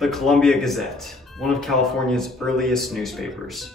The Columbia Gazette, one of California's earliest newspapers.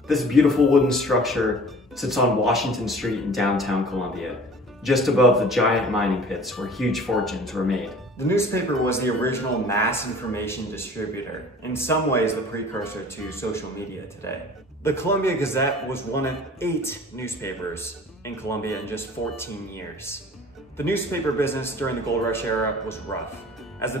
This beautiful wooden structure sits on Washington Street in downtown Columbia, just above the giant mining pits where huge fortunes were made. The newspaper was the original mass information distributor, in some ways the precursor to social media today. The Columbia Gazette was one of eight newspapers in Columbia in just 14 years. The newspaper business during the gold rush era was rough, as the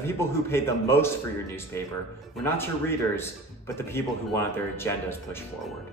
people who paid the most for your newspaper were not your readers, but the people who wanted their agendas pushed forward.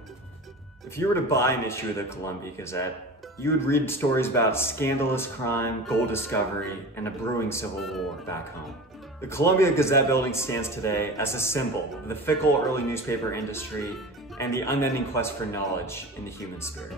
If you were to buy an issue of the Columbia Gazette, you would read stories about scandalous crime, gold discovery, and a brewing civil war back home. The Columbia Gazette building stands today as a symbol of the fickle early newspaper industry and the unending quest for knowledge in the human spirit.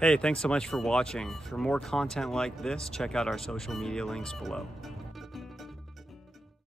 Hey, thanks so much for watching. For more content like this, check out our social media links below.